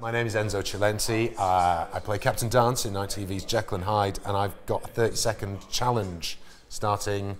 My name is Enzo Cilenti. Uh, I play Captain Dance in ITV's Jekyll and Hyde, and I've got a 30 second challenge starting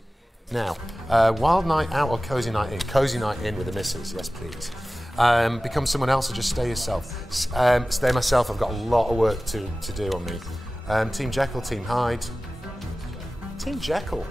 now. Uh, wild night out or cozy night in? Cozy night in with the missus, yes please. Um, become someone else or just stay yourself? S- Um, stay myself, I've got a lot of work to, to do on me. Um, team Jekyll, Team Hyde. Team Jekyll.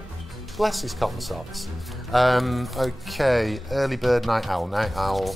Bless his cotton socks. Um, okay, early bird, night owl, night owl.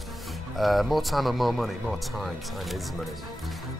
Uh, more time or more money? More time. Time is money.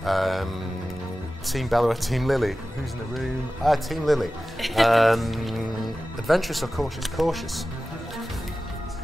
Um, team Bella or Team Lily? Who's in the room? Ah, Team Lily. Um, adventurous or cautious? Cautious.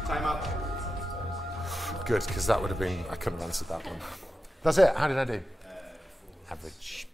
Time up. Good, because that would have been, I couldn't have answered that one. That's it. How did I do? Average.